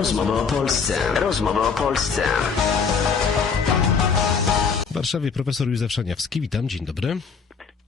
Rozmowy o Polsce. Rozmowy o Polsce. W Warszawie profesor Józef Szaniawski. Witam, dzień dobry.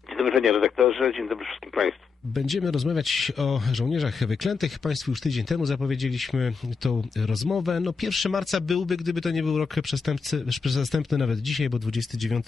Dzień dobry panie redaktorze, dzień dobry wszystkim państwu. Będziemy rozmawiać o żołnierzach wyklętych. Państwu już tydzień temu zapowiedzieliśmy tą rozmowę. No 1 marca byłby, gdyby to nie był rok przestępcy, przestępny nawet dzisiaj, bo 29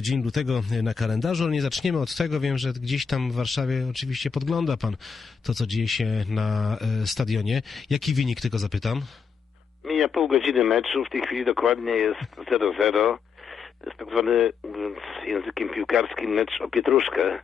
dzień lutego na kalendarzu. Ale nie zaczniemy od tego. Wiem, że gdzieś tam w Warszawie oczywiście podgląda pan to, co dzieje się na e, stadionie. Jaki wynik tego zapytam? Mija pół godziny meczu, w tej chwili dokładnie jest 0-0. To jest tak zwany, mówiąc językiem piłkarskim, mecz o pietruszkę.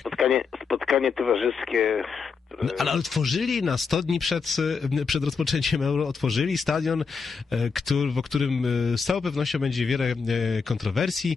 Spotkanie, spotkanie towarzyskie. No, ale otworzyli na 100 dni przed, e, przed rozpoczęciem euro, otworzyli stadion, e, który, w którym e, z całą pewnością będzie wiele e, kontrowersji.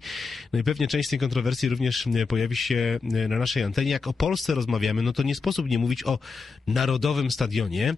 No i pewnie część z tej kontrowersji również pojawi się na naszej antenie. Jak o Polsce rozmawiamy, no to nie sposób nie mówić o narodowym stadionie,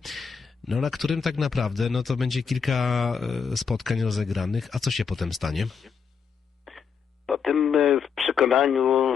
no na którym tak naprawdę no to będzie kilka spotkań rozegranych. A co się potem stanie? Tym e, w przekonaniu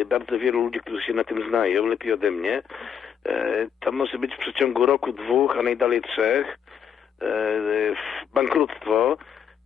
e, bardzo wielu ludzi, którzy się na tym znają, lepiej ode mnie, e, to może być w przeciągu roku, dwóch, a najdalej trzech bankructwo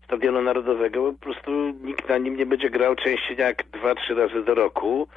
Stadionu Narodowego, bo po prostu nikt na nim nie będzie grał częściej jak dwa, trzy razy do roku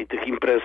i tych imprez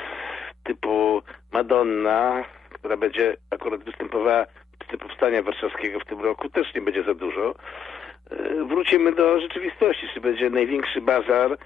typu Madonna, która będzie akurat występowała w powstania warszawskiego w tym roku, też nie będzie za dużo. E, Wrócimy do rzeczywistości, czy będzie największy bazar e,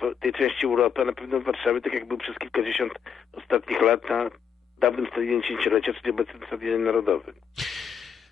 w tej części Europy, a na pewno w Warszawie, tak jak był przez kilkadziesiąt ostatnich lat na dawnym stadionie dziesięciolecia, czyli obecnym stadionie narodowym.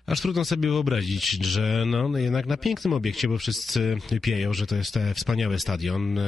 Aż trudno sobie wyobrazić, że no, no jednak na pięknym obiekcie, bo wszyscy pieją, że to jest wspaniały stadion,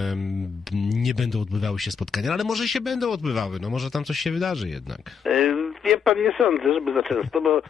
nie będą odbywały się spotkania, ale może się będą odbywały, no może tam coś się wydarzy jednak. E, Wie pan, nie sądzę, żeby za często, bo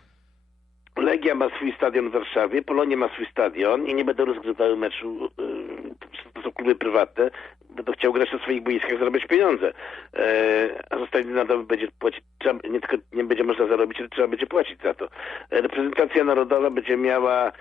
Legia ma swój stadion w Warszawie, Polonia ma swój stadion i nie będą rozgrywały meczu, e, to są kluby prywatne, będą chciały grać na swoich boiskach, zarabiać pieniądze. E, A stadion narodowy będzie płacić, nie tylko nie będzie można zarobić, ale trzeba będzie płacić za to. E, Reprezentacja narodowa będzie miała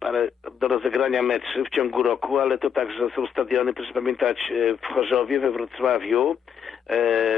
parę do rozegrania meczy w ciągu roku, ale to także są stadiony, proszę pamiętać, e, w Chorzowie, we Wrocławiu,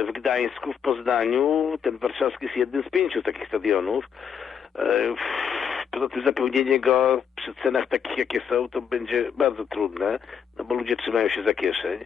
w Gdańsku, w Poznaniu. Ten warszawski jest jednym z pięciu takich stadionów. E, Poza tym zapełnienie go przy cenach takich, jakie są, to będzie bardzo trudne, no bo ludzie trzymają się za kieszeń.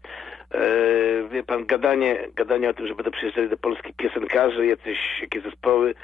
E, Wie pan, gadanie, gadanie o tym, że będą przyjeżdżali do Polski piosenkarze, jacyś, jakieś zespoły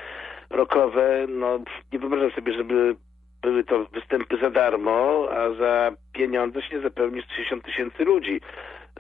rockowe, no nie wyobrażam sobie, żeby były to występy za darmo, a za pieniądze się zapełni 60 tysięcy ludzi.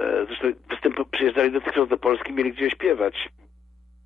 E, Zresztą występy przyjeżdżali dotychczas do Polski, mieli gdzie śpiewać.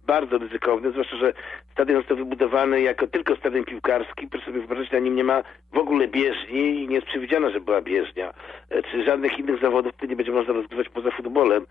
Bardzo ryzykowne, zwłaszcza, że stadion został wybudowany jako tylko stadion piłkarski. Proszę sobie wyobrazić, na nim nie ma w ogóle bieżni i nie jest przewidziano, że była bieżnia. E, Czy żadnych innych zawodów tu nie będzie można rozgrywać poza futbolem.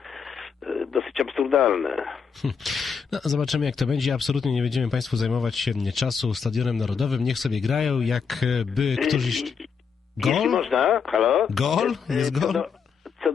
E, Dosyć absurdalne. No, zobaczymy jak to będzie. Absolutnie nie będziemy Państwu zajmować się czasu Stadionem Narodowym. Niech sobie grają, jakby któryś... Jeśli Gol? można, halo? Gol? Jest gol?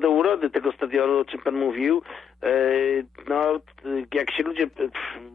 Do urody tego stadionu, o czym pan mówił, e, no jak się ludzie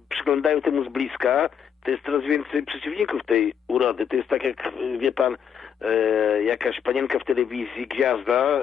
przyglądają temu z bliska, to jest coraz więcej przeciwników tej urody. To jest tak jak, wie pan, e, jakaś panienka w telewizji, gwiazda,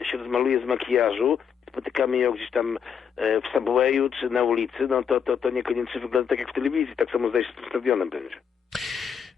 e, się rozmaluje z makijażu, spotykamy ją gdzieś tam w subwayu czy na ulicy, no to, to, to niekoniecznie wygląda tak jak w telewizji. Tak samo zdaje się z tym stadionem będzie.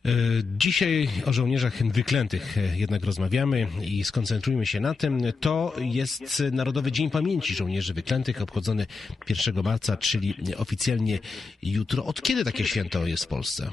E, Dzisiaj o żołnierzach wyklętych e, jednak rozmawiamy i skoncentrujmy się na tym. To jest Narodowy Dzień Pamięci Żołnierzy Wyklętych, obchodzony 1 marca, czyli oficjalnie jutro. Od kiedy takie święto jest w Polsce?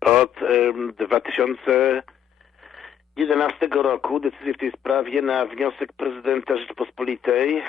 Od em, 2011 roku decyzję w tej sprawie na wniosek prezydenta Rzeczypospolitej e,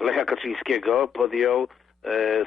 Lecha Kaczyńskiego podjął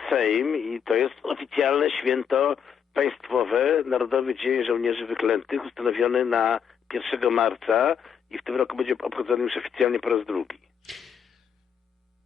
Sejm i to jest oficjalne święto państwowe, Narodowy Dzień Żołnierzy Wyklętych ustanowiony na 1 marca i w tym roku będzie obchodzony już oficjalnie po raz drugi.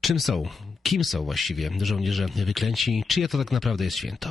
Czym są? Kim są właściwie żołnierze wyklęci? Czyje to tak naprawdę jest święto?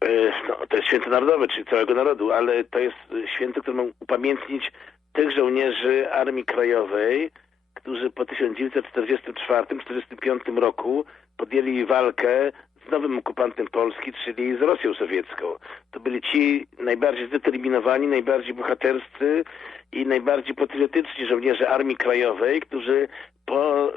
E, No, to jest święto narodowe, czyli całego narodu, ale to jest święto, które ma upamiętnić tych żołnierzy Armii Krajowej, którzy po 1944-1945 roku podjęli walkę z nowym okupantem Polski, czyli z Rosją sowiecką. To byli ci najbardziej zdeterminowani, najbardziej bohaterscy i najbardziej patriotyczni żołnierze Armii Krajowej, którzy po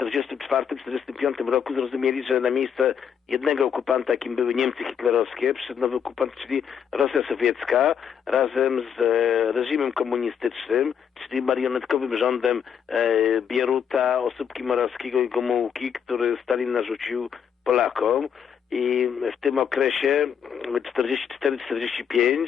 1944-1945 roku zrozumieli, że na miejsce jednego okupanta, jakim były Niemcy hitlerowskie, przyszedł nowy okupant, czyli Rosja sowiecka, razem z e, reżimem komunistycznym, czyli marionetkowym rządem e, Bieruta, Osóbki Morawskiego i Gomułki, który Stalin narzucił Polakom. I w tym okresie 44-45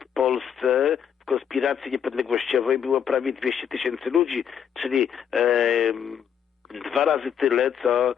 w Polsce w konspiracji niepodległościowej było prawie 200 tysięcy ludzi, czyli e, dwa razy tyle, co e,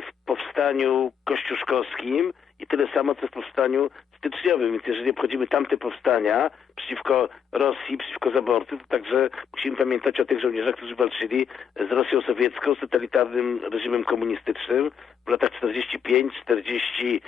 w powstaniu kościuszkowskim i tyle samo, co w powstaniu styczniowym. Więc jeżeli obchodzimy tamte powstania przeciwko Rosji, przeciwko zaborcy, to także musimy pamiętać o tych żołnierzach, którzy walczyli z Rosją sowiecką, z totalitarnym reżimem komunistycznym w latach 45-47,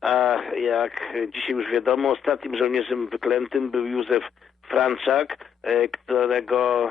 a jak dzisiaj już wiadomo, ostatnim żołnierzem wyklętym był Józef Franczak, e, którego e,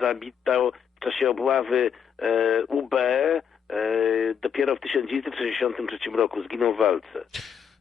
zabitał w czasie obławy e, dopiero w 1963 roku. Zginął w walce.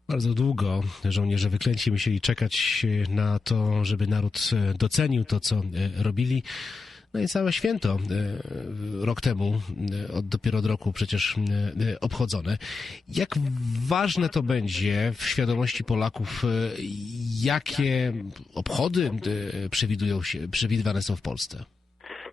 Bardzo długo żołnierze wyklęci musieli czekać na to, żeby naród docenił to, co e, robili. No i całe święto e, rok temu, e, od, dopiero od roku przecież obchodzone. Jak ważne to będzie w świadomości Polaków, jakie obchody przewidują się, przewidywane są w Polsce?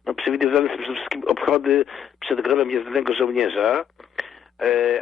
No, przewidywane są przede wszystkim obchody przed grobem nieznanego żołnierza,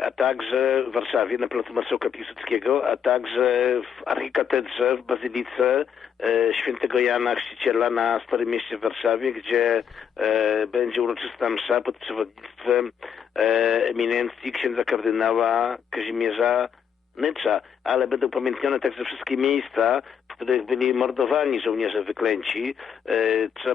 a także w Warszawie na placu Marszałka Piłsudskiego, a także w archikatedrze w Bazylice e, świętego Jana Chrzciciela na Starym Mieście w Warszawie, gdzie e, będzie uroczysta msza pod przewodnictwem e, eminencji księdza kardynała Kazimierza Nycza, ale będą pamiętnione także wszystkie miejsca, w których byli mordowani żołnierze wyklęci. E, trzeba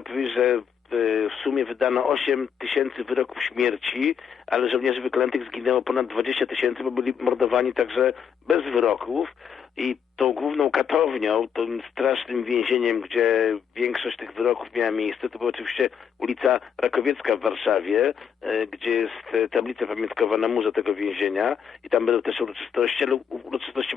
powiedzieć, że w, w sumie wydano 8 tysięcy wyroków śmierci, ale żołnierzy wyklętych zginęło ponad 20 tysięcy, bo byli mordowani także bez wyroków. I tą główną katownią, tym strasznym więzieniem, gdzie większość tych wyroków miała miejsce, to była oczywiście ulica Rakowiecka w Warszawie, e, gdzie jest e, tablica pamiątkowa na murze tego więzienia i tam będą też uroczystości, ale uroczystości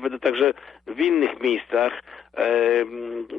będą także w innych miejscach e,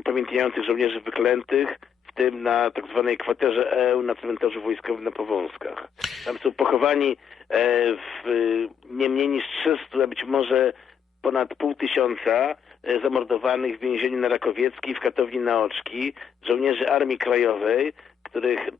pamiętających żołnierzy wyklętych, tym na tak zwanej kwaterze EU na cmentarzu wojskowym na Powązkach. Tam są pochowani e, w nie mniej niż 300, a być może ponad pół tysiąca e, zamordowanych w więzieniu na Rakowieckiej w katowni na Oczki, żołnierzy Armii Krajowej, których y,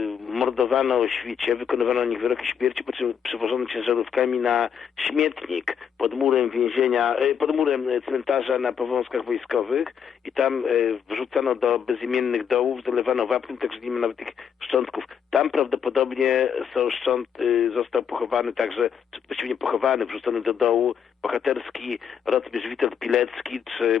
mordowano o świcie, wykonywano na nich wyroki śmierci, po czym przywożono ciężarówkami na śmietnik pod murem więzienia, y, pod murem cmentarza na Powązkach Wojskowych i tam y, wrzucano do bezimiennych dołów, dolewano wapnem, także nie ma nawet tych szczątków. Tam prawdopodobnie są szcząt, został pochowany także, czy właściwie nie pochowany, wrzucony do dołu bohaterski rotmistrz Witold Pilecki, czy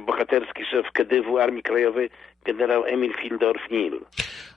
bohaterski szef Kedywu Armii Krajowej generał Emil Fildorf-Nil.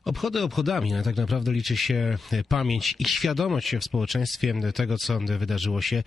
Obchody obchodami, ale tak naprawdę liczy się e, pamięć i świadomość w społeczeństwie tego, co wydarzyło się.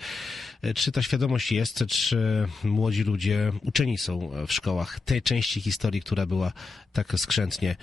E, Czy ta świadomość jest, czy młodzi ludzie uczeni są w szkołach tej części historii, która była tak skrzętnie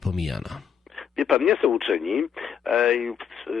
pomijana? Wie pan, nie są uczeni. e,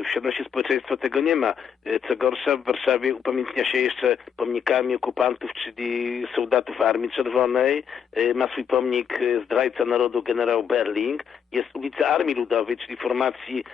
W świadomości społeczeństwa tego nie ma. E, Co gorsza, w Warszawie upamiętnia się jeszcze pomnikami okupantów, czyli soldatów Armii Czerwonej. E, Ma swój pomnik zdrajca narodu generał Berling. Jest ulica Armii Ludowej, czyli formacji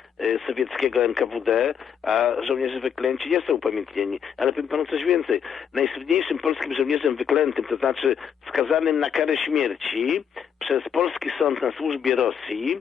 sowieckiego NKWD, a żołnierze wyklęci nie są upamiętnieni. Ale powiem panu coś więcej. Najsłynniejszym polskim żołnierzem wyklętym, to znaczy skazanym na karę śmierci przez polski sąd na służbie Rosji,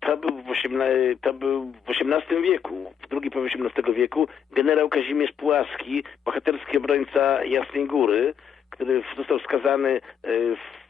To był, w osiemna- to był w XVIII wieku, w drugiej połowie XVIII wieku, generał Kazimierz Pułaski, bohaterski obrońca Jasnej Góry, który został skazany e,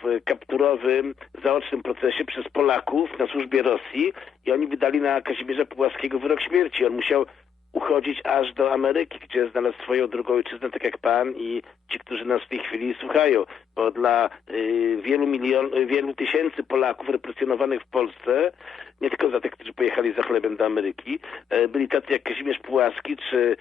w kapturowym, zaocznym procesie przez Polaków na służbie Rosji i oni wydali na Kazimierza Pułaskiego wyrok śmierci. On musiał uchodzić aż do Ameryki, gdzie znalazł swoją drugą ojczyznę, tak jak pan i ci, którzy nas w tej chwili słuchają, bo dla y, wielu milion, y, wielu tysięcy Polaków represjonowanych w Polsce, nie tylko za tych, którzy pojechali za chlebem do Ameryki, e, byli tacy jak Kazimierz Pułaski, czy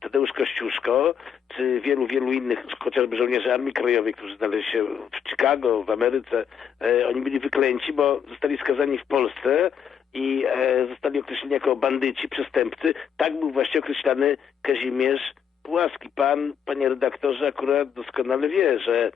Tadeusz Kościuszko, czy wielu, wielu innych, chociażby żołnierzy Armii Krajowej, którzy znaleźli się w Chicago, w Ameryce. E, Oni byli wyklęci, bo zostali skazani w Polsce i e, zostali określeni jako bandyci, przestępcy. Tak był właśnie określany Kazimierz Pułaski. Pan, panie redaktorze, akurat doskonale wie, że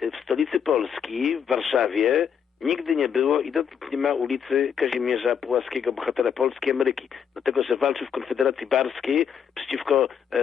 w stolicy Polski, w Warszawie, nigdy nie było i dotąd nie ma ulicy Kazimierza Pułaskiego, bohatera Polskiej Ameryki. Dlatego, że walczył w Konfederacji Barskiej przeciwko e,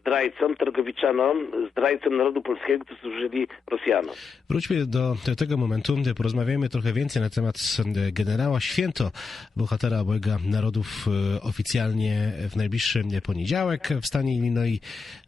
zdrajcom, targowiczanom, zdrajcom narodu polskiego, którzy służyli Rosjanom. Wróćmy do tego momentu, porozmawiajmy trochę więcej na temat e, generała Święto, bohatera obojga narodów e, oficjalnie w najbliższy poniedziałek w stanie Illinois.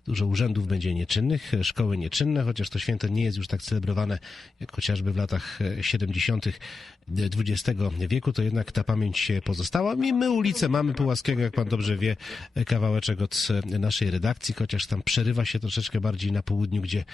Dużo urzędów będzie nieczynnych, szkoły nieczynne, chociaż to święto nie jest już tak celebrowane jak chociażby w latach 70. XX wieku, to jednak ta pamięć pozostała. I my ulicę mamy Pułaskiego, jak pan dobrze wie, kawałeczek od naszej redakcji, chociaż tam przerywa się troszeczkę bardziej na południu, gdzie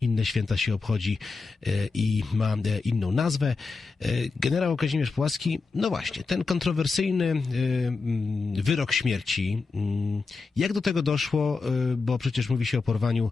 inne święta się obchodzi e, i ma e, inną nazwę. E, generał Kazimierz Pułaski, no właśnie, ten kontrowersyjny mm, wyrok śmierci. mm, Jak do tego doszło? Bo przecież mówi się o porwaniu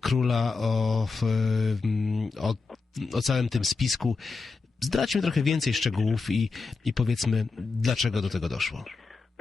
króla, o, mm, o, o całym tym spisku. Zdradźmy trochę więcej szczegółów i, i powiedzmy, dlaczego do tego doszło.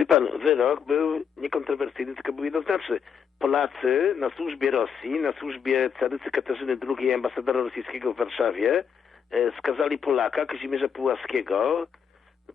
Pan, wyrok był niekontrowersyjny, tylko był jednoznaczny. Polacy na służbie Rosji, na służbie carycy Katarzyny II, ambasadora rosyjskiego w Warszawie, e, skazali Polaka, Kazimierza Pułaskiego,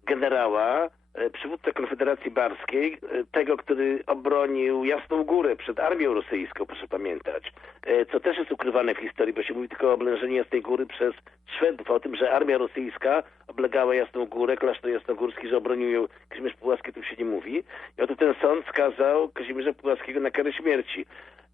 generała, przywódcę Konfederacji Barskiej, e, tego, który obronił Jasną Górę przed armią rosyjską, proszę pamiętać. E, Co też jest ukrywane w historii, bo się mówi tylko o oblężeniu Jasnej Góry przez Szwedów, o tym, że armia rosyjska oblegała Jasną Górę, klasztor jasnogórski, że obronił ją Kazimierz Pułaski, tu się nie mówi. I oto ten sąd skazał Kazimierza Pułaskiego na karę śmierci.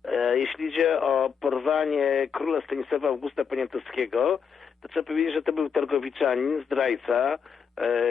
E, Jeśli idzie o porwanie króla Stanisława Augusta Poniatowskiego, to trzeba powiedzieć, że to był targowiczanin, zdrajca, e,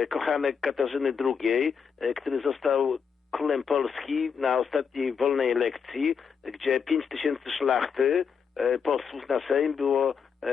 kochanek Katarzyny II, e, który został królem Polski na ostatniej wolnej elekcji, gdzie 5 tysięcy szlachty, e, posłów na Sejm było e,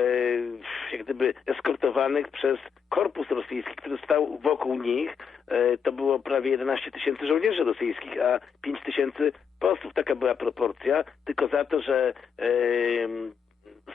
jak gdyby eskortowanych przez korpus rosyjski, który stał wokół nich. E, To było prawie 11 tysięcy żołnierzy rosyjskich, a 5 tysięcy posłów. Taka była proporcja, tylko za to, że e,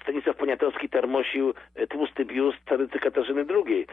Stanisław Poniatowski tarmosił e, tłusty biust carycy Katarzyny II.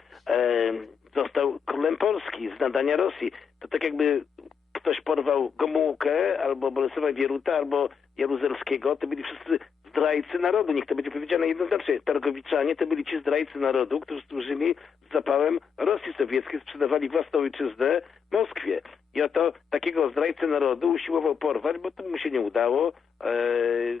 Został królem Polski z nadania Rosji. To tak jakby ktoś porwał Gomułkę, albo Bolesława Wieruta, albo Jaruzelskiego. To byli wszyscy zdrajcy narodu. Niech to będzie powiedziane jednoznacznie. Targowiczanie to byli ci zdrajcy narodu, którzy służyli z zapałem Rosji Sowieckiej, sprzedawali własną ojczyznę Moskwie. I oto takiego zdrajcę narodu usiłował porwać, bo to mu się nie udało. Eee,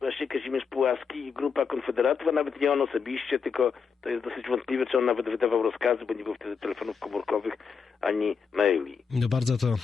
właśnie Kazimierz Pułaski i grupa konfederatów, a nawet nie on osobiście, tylko to jest dosyć wątpliwe, czy on nawet wydawał rozkazy, bo nie było wtedy telefonów komórkowych ani maili. No bardzo to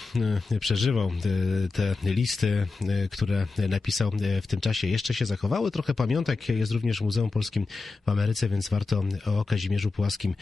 e, przeżywał. E, Te listy, e, które napisał w tym czasie, jeszcze się zachowały. Trochę pamiątek jest również w Muzeum Polskim w Ameryce, więc warto o Kazimierzu Pułaskim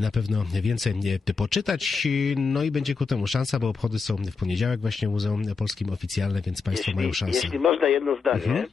na pewno więcej poczytać. No i będzie ku temu szansa, bo obchody są w poniedziałek właśnie w Muzeum Polskim oficjalne, więc Państwo mają szansę. jeśli można jedno zdanie, Mhm.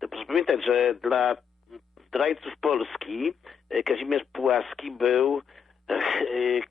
Proszę pamiętać, że dla zdrajców Polski e, Kazimierz Pułaski był e,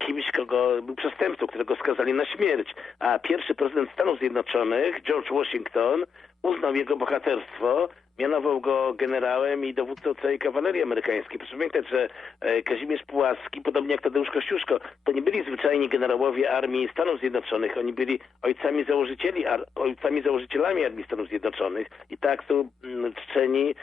kimś, kogo był przestępcą, którego skazali na śmierć. A pierwszy prezydent Stanów Zjednoczonych, George Washington, uznał jego bohaterstwo, mianował go generałem i dowódcą całej kawalerii amerykańskiej. Proszę pamiętać, że e, Kazimierz Pułaski, podobnie jak Tadeusz Kościuszko, to nie byli zwyczajni generałowie armii Stanów Zjednoczonych, oni byli ojcami założycieli, ojcami założycielami armii Stanów Zjednoczonych i tak są mm, czczeni e,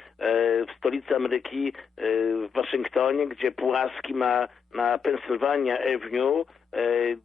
w stolicy Ameryki, e, w Waszyngtonie, gdzie Pułaski ma na Pennsylvania Avenue,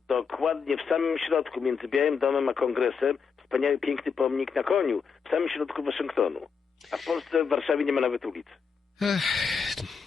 dokładnie w samym środku, między Białym Domem a Kongresem, wspaniały, piękny pomnik na koniu, w samym środku Waszyngtonu. A w Polsce, w Warszawie nie ma nawet ulicy.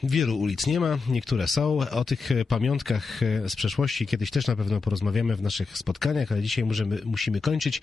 Wielu ulic nie ma, niektóre są. O tych pamiątkach e, z przeszłości kiedyś też na pewno porozmawiamy w naszych spotkaniach, ale dzisiaj możemy, musimy kończyć.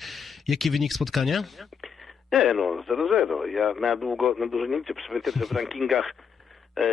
Jaki wynik spotkania? Nie no, 0-0. Ja na długo, na dużo nie liczę. Że w rankingach e,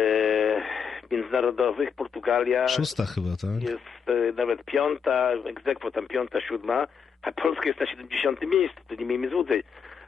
międzynarodowych Portugalia Szósta chyba, tak? jest e, nawet piąta, egzekwo tam piąta, siódma, a Polska jest na 70 miejscu, to nie miejmy złudzeń.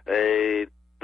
E,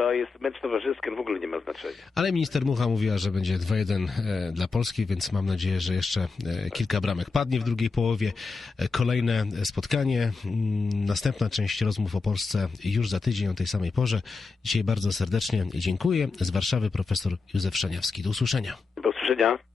to jest mecz towarzyski, w ogóle nie ma znaczenia. Ale minister Mucha mówiła, że będzie 2-1 e, dla Polski, więc mam nadzieję, że jeszcze e, kilka bramek padnie w drugiej połowie. E, Kolejne spotkanie, mm, następna część rozmów o Polsce już za tydzień o tej samej porze. Dzisiaj bardzo serdecznie dziękuję. Z Warszawy profesor Józef Szaniawski. Do usłyszenia. Do usłyszenia.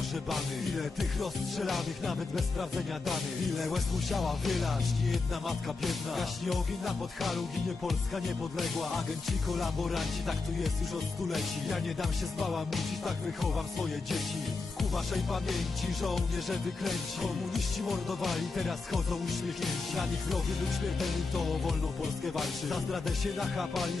Ile tych rozstrzelanych nawet bez sprawdzenia danych. Ile łez musiała wylać jedna matka biedna. Gaśnie ogień na podchalu, ginie Polska niepodległa. Agenci, kolaboranci, tak tu jest już od stuleci. Ja nie dam się zbałamucić, tak wychowam swoje dzieci. Ku waszej pamięci żołnierze wyklęci Komuniści mordowali, teraz chodzą uśmiechnięci. Dla nich wrogiem był śmiertelny, to o wolną Polskę walczy. Za zdradę się nachapali,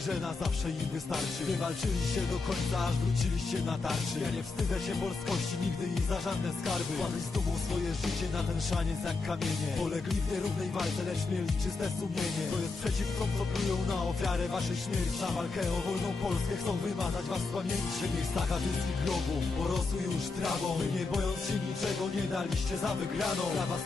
że na zawsze im wystarczy. Wywalczyliście do końca, aż wróciliście na tarczy. Ja nie wstydzę się polskości nigdy i za żadne skarby. Kładli z dumą swoje życie na ten szaniec jak kamienie. Polegli w nierównej walce, lecz mieli czyste sumienie. To jest przeciw tym, co plują na ofiarę waszej śmierci. Za walkę o wolną Polskę chcą wymazać was z pamięci. W miejscach atyckich grobów porosły już trawą Wy nie bojąc się niczego nie daliście za wygraną. Dla was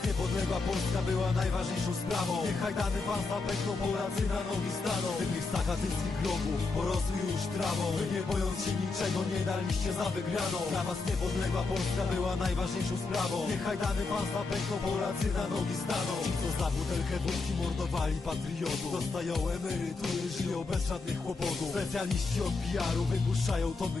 niepodległa Polska była najważniejszą sprawą. Niechaj dany państwa pękną, Polacy na nogi staną. W tych miejscach atyckich grobów porosły już trawą Wy nie bojąc się niczego nie daliście za wygraną. Dla was niepodległa Polska była najważniejszą sprawą. Niechaj dany państwa pękną, Polacy na nogi staną. Ci co za butelkę wódki mordowali patriotów Dostają emerytury, żyją bez żadnych kłopotów. Specjaliści od PR-u wypuszczają tomy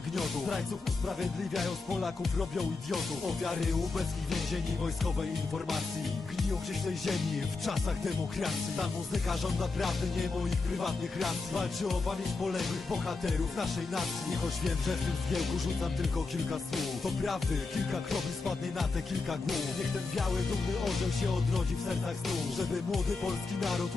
gniotu. Zdrajców usprawiedliwiają, z Polaków robią idiotów. Ofiary ubeckich więzieni wojskowej informacji. Gniją gdzieś ziemi w czasach demokracji. Ta muzyka żąda prawdy, nie moich prywatnych racji. Walczy o pamięć poległych bohaterów naszej nacji. Choć wiem, że w tym zgiełku rzucam tylko kilka słów. To prawdy, kilka kropli spadnie na te kilka głów. Niech ten biały, dumny orzeł się odrodzi w sercach znów. Żeby młody polski naród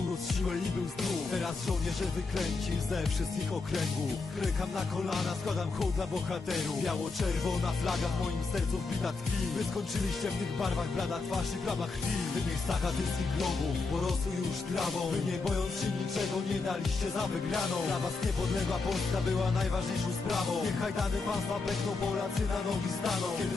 urósł siłę i był zdrów. Teraz żołnierze wykręci ze wszystkich okręgów. Klekam na kolana, składam hołd dla bohaterów. Biało-czerwona flaga w moim sercu wbita tkwi. Wy skończyliście w tych barwach blada twarz i plama krwi. W tych miejscach atyckich grobów porosły już trawą Wy nie bojąc się niczego nie daliście za wygraną. Dla was niepodległa Polska była najważniejszą sprawą. Niechaj dane państwa pękną, Polacy na nogi staną. Kiedy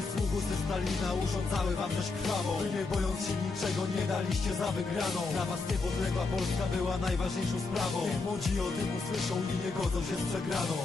sługusy Stalina urządzały wam dość krwawą. Wy nie bojąc się niczego nie daliście za wygraną. Dla was niepodległa Polska była najważniejszą sprawą. Niech młodzi o tym usłyszą i nie godzą się z przegraną